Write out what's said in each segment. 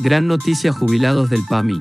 Gran noticia jubilados del PAMI.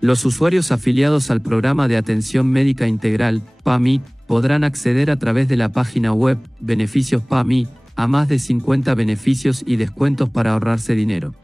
Los usuarios afiliados al Programa de Atención Médica Integral, PAMI, podrán acceder a través de la página web Beneficios PAMI a más de 50 beneficios y descuentos para ahorrarse dinero.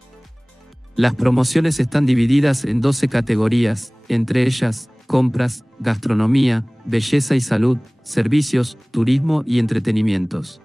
Las promociones están divididas en 12 categorías, entre ellas, compras, gastronomía, belleza y salud, servicios, turismo y entretenimientos.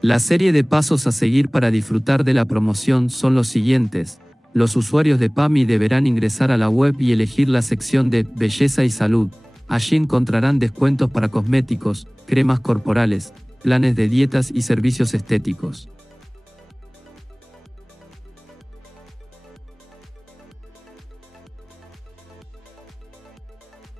La serie de pasos a seguir para disfrutar de la promoción son los siguientes. Los usuarios de PAMI deberán ingresar a la web y elegir la sección de Belleza y Salud. Allí encontrarán descuentos para cosméticos, cremas corporales, planes de dietas y servicios estéticos.